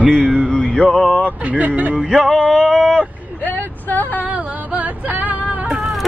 New York, New York. It's a hell of a town.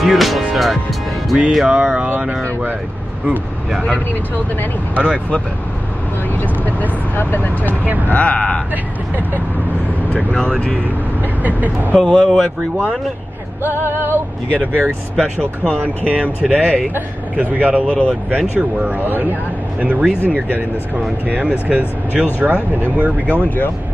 Beautiful start. We are on our way. Ooh, yeah. we haven't do, even told them anything. how do I flip it? Well, you just put this up and then turn the camera. Ah, technology. Hello, everyone. Hello. You get a very special con cam today because we got a little adventure we're oh, on. Oh, yeah. And the reason you're getting this con cam is because Jill's driving. And where are we going, Jill?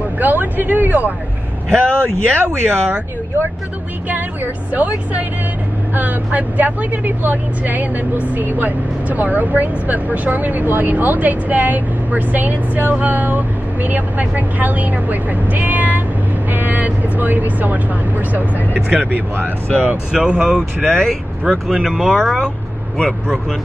We're going to New York. Hell yeah, we are. New York for the weekend. We are so excited. Um, I'm definitely going to be vlogging today and then we'll see what tomorrow brings. But for sure, I'm going to be vlogging all day today. We're staying in Soho, meeting up with my friend Kelly and her boyfriend Dan. And it's going to be so much fun. We're so excited. It's gonna be a blast. So Soho today, Brooklyn tomorrow. What up, Brooklyn?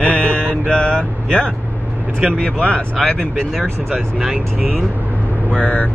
And uh, yeah, it's gonna be a blast. I haven't been there since I was 19, where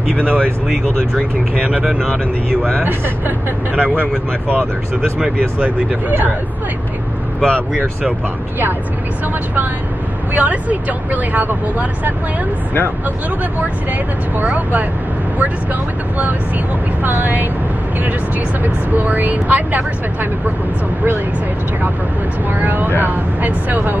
even though it's legal to drink in Canada, not in the US, and I went with my father. So this might be a slightly different yeah, trip. slightly. But we are so pumped. Yeah, it's going to be so much fun. We honestly don't really have a whole lot of set plans. No. A little bit more today than tomorrow, but we're just going with the flow, seeing what we find, you know, just do some exploring. I've never spent time in Brooklyn, so I'm really excited to check out Brooklyn tomorrow. Yeah. Um, and Soho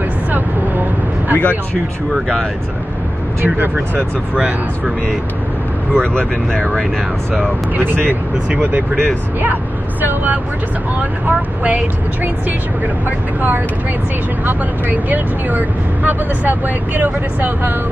is so cool. We got all two know. tour guides, uh, two different sets of friends for me who are living there right now. So let's see, great. let's see what they produce. Yeah, so uh, we're just on our way to the train station. We're gonna park the car at the train station, hop on a train, get into New York, hop on the subway, get over to Soho,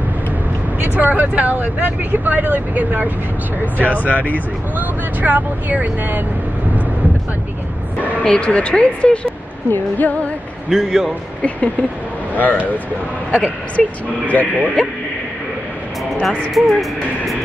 get to our hotel, and then we can finally begin our adventure. So Just that easy. a little bit of travel here, and then the fun begins. Made to the train station, New York. New York. All right, let's go. Okay, sweet. Is that four? Yep. Das four.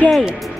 Yay.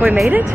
We made it.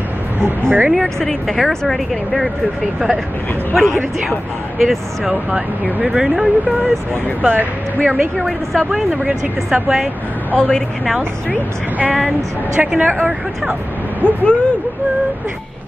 We're in New York City. The hair is already getting very poofy, but what are you gonna do? It is so hot and humid right now, you guys. But we are making our way to the subway and then we're gonna take the subway all the way to Canal Street and check in our, our hotel.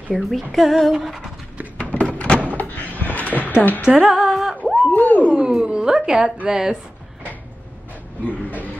Here we go. Da da da! Ooh, look at this.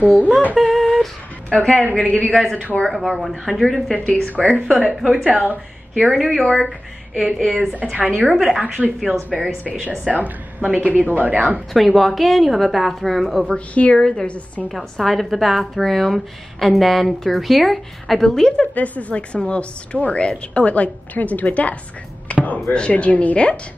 Love it. Okay, I'm gonna give you guys a tour of our 150 square foot hotel here in New York. It is a tiny room, but it actually feels very spacious. So let me give you the lowdown. So when you walk in, you have a bathroom over here. There's a sink outside of the bathroom. And then through here, I believe that this is like some little storage. Oh, it like turns into a desk. Oh, very Should you need it.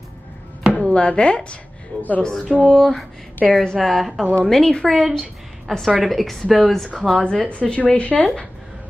Love it. Little Little stool. There's a, a little mini fridge, a sort of exposed closet situation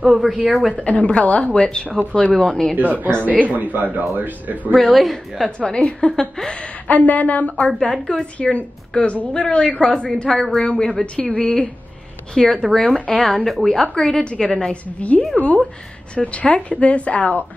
over here with an umbrella, which hopefully we won't need, but we'll apparently see. twenty-five dollars if we Really? Yeah. That's funny. and then um, our bed goes here and goes literally across the entire room. We have a TV here at the room and we upgraded to get a nice view. So check this out.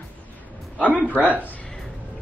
I'm impressed.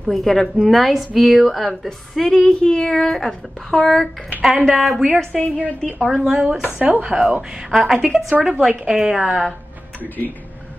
We get a nice view of the city here, of the park. And uh, we are staying here at the Arlo Soho. Uh, I think it's sort of like a, uh, Boutique.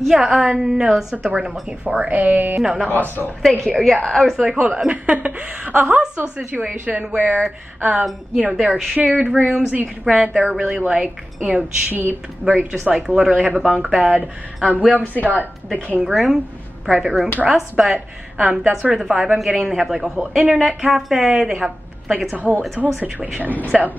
yeah, uh, no, that's not the word I'm looking for. A, no, not hostel. Hostel. Thank you. Yeah, I was like, hold on. a hostel situation where, um, you know, there are shared rooms that you could rent. They're really like, you know, cheap, where you just like literally have a bunk bed. Um, we obviously got the king room, private room for us, but um, that's sort of the vibe I'm getting. They have like a whole internet cafe. They have like it's a whole it's a whole situation. So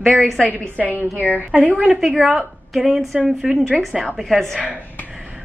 very excited to be staying here. I think we're gonna figure out getting some food and drinks now because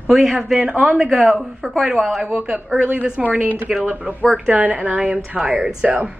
we have been on the go for quite a while. I woke up early this morning to get a little bit of work done and I am tired. So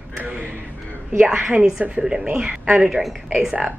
yeah, I need some food in me and a drink ASAP.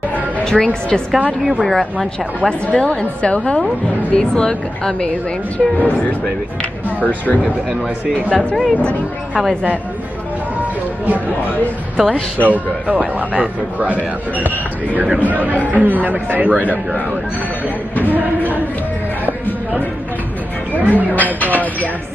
Drinks just got here. We were at lunch at Westville in Soho. These look amazing. Cheers. Cheers, baby. First drink of the NYC. That's right. How is it? Delish? So good. Oh, I love it. Perfect Friday afternoon. You're gonna love it. Mm, I'm excited. Right up your alley. Oh my god, yes.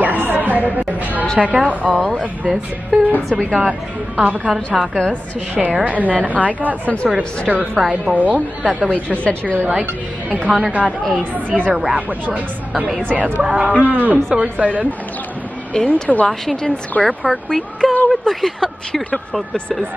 Yes. Check out all of this food. So we got avocado tacos to share, and then I got some sort of stir fry bowl that the waitress said she really liked, and Connor got a Caesar wrap, which looks amazing as well. Mm. I'm so excited. Into Washington Square Park we go, and look at how beautiful this is.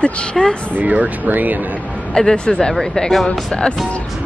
The chess. New York's bringing it. This is everything. I'm obsessed.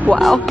Wow.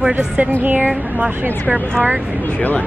We're just sitting here Washington Square Park, Chilling.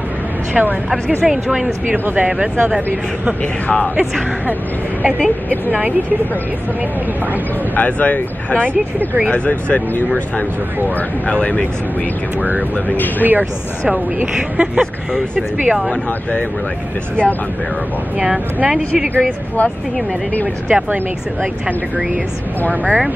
chilling. I was gonna say enjoying this beautiful day, but it's not that beautiful. It's hot. It's hot. I think it's 92 degrees. Let me confirm. As I has, 92 degrees. As I've said numerous times before, LA makes you weak, and we're living in. We are so weak. East Coast. it's beyond. One hot day, and we're like, this is Yep. unbearable. Yeah, 92 degrees plus the humidity, which definitely makes it like 10 degrees warmer.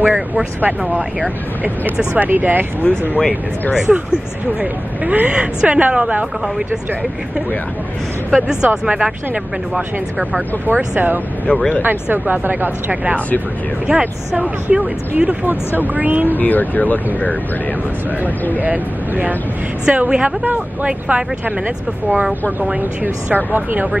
We're, we're sweating a lot here. It, it's a sweaty day. Losing weight, it's great. Losing weight. Sweating out all the alcohol we just drank. yeah. but this is awesome. I've actually never been to Washington Square Park before, so No, really. I'm so glad that I got to check it out. It's super cute. Yeah, it's so cute. It's beautiful. It's so green. New York, you're looking very pretty, I must say. Looking good. Yeah. So we have about like five or ten minutes before we're going to start walking over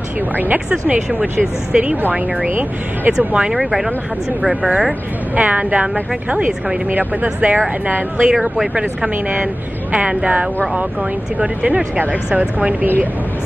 to our next destination, which is City Winery. It's a winery right on the Hudson River, and um, my friend Kelly is coming to meet up with us there. And then later, her boyfriend is coming in, and uh, we're all going to go to dinner together. So it's going to be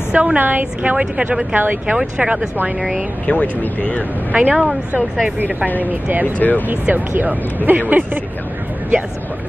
so nice. Can't wait to catch up with Kelly. Can't wait to check out this winery. Can't wait to meet Dan. I know. I'm so excited for you to finally meet Dan. Me too. He's so cute. I can't wait to see Kelly. Yes, of course.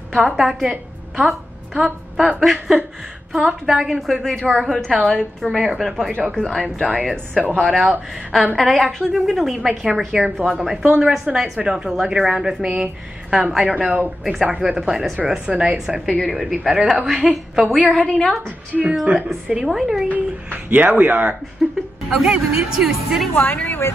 Pop back in. Pop, pop, pop. Popped back in quickly to our hotel. I threw my hair up in a ponytail because I'm dying. It's so hot out. Um, and I actually am going to leave my camera here and vlog on my phone the rest of the night so I don't have to lug it around with me. Um, I don't know exactly what the plan is for the rest of the night, so I figured it would be better that way. But we are heading out to City Winery. Yeah, we are. Okay, we made it to City Winery with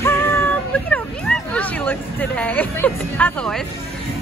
Cam. Look at how beautiful she looks today. As always.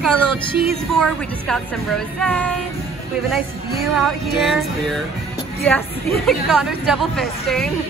Got a little cheese board. We just got some rosé. We have a nice view out here. beer. Yes, Connor's double fisting.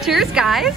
Cheers, guys.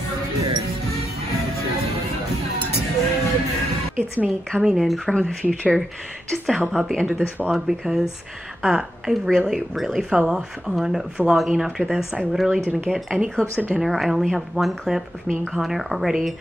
It's me coming in from the future just to help out the end of this vlog because uh, I really, really fell off on vlogging after this. I literally didn't get any clips at dinner. I only have one clip of me and Connor already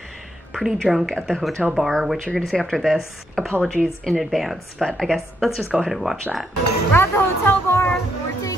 pretty drunk at the hotel bar, which you're gonna see after this. Apologies in advance, but I guess let's just go ahead and watch that. We're at the hotel bar. We're taking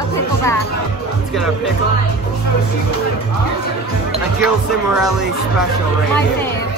a pickleback. Let's get our pickle. A Jill Cimorelli special right My here. fave.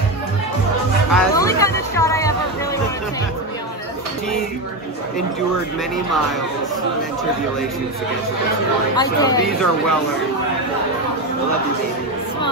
As- The only kind of shot I ever really want to take, to be honest. He endured many miles and tribulations to get to this point. I so did. these are well earned. I love you, baby.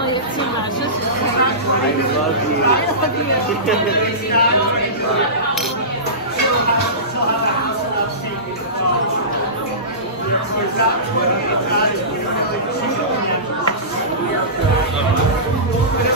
Smelling it too much. I love you. I love you.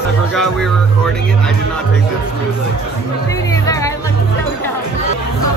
I forgot we were recording it. I did not take this smoothly. Me neither. I look so dumb. So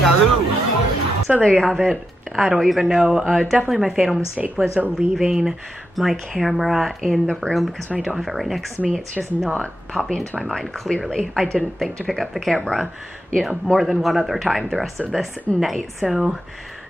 Salud! So there you have it. I don't even know. Uh, definitely my fatal mistake was leaving my camera in the room because when I don't have it right next to me, it's just not popping into my mind clearly. I didn't think to pick up the camera, you know, more than one other time the rest of this night. So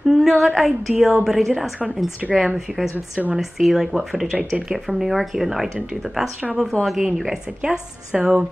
not ideal, but I did ask on Instagram if you guys would still want to see like what footage I did get from New York, even though I didn't do the best job of vlogging. You guys said yes. So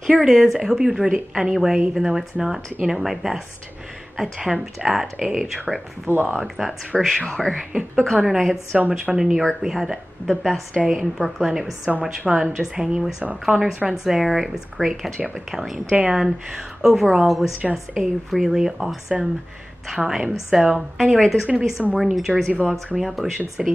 here it is. I hope you enjoyed it anyway, even though it's not, you know, my best attempt at a trip vlog, that's for sure. but Connor and I had so much fun in New York. We had the best day in Brooklyn. It was so much fun just hanging with some of Connor's friends there. It was great catching up with Kelly and Dan. Overall was just a really awesome time. So anyway, there's gonna be some more New Jersey vlogs coming up, Ocean City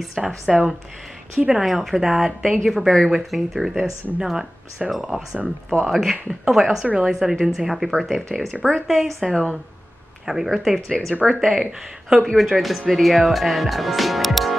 stuff. So keep an eye out for that. Thank you for bearing with me through this not so awesome vlog. oh, I also realized that I didn't say happy birthday if today was your birthday. So happy birthday if today was your birthday. Hope you enjoyed this video and I will see you in my next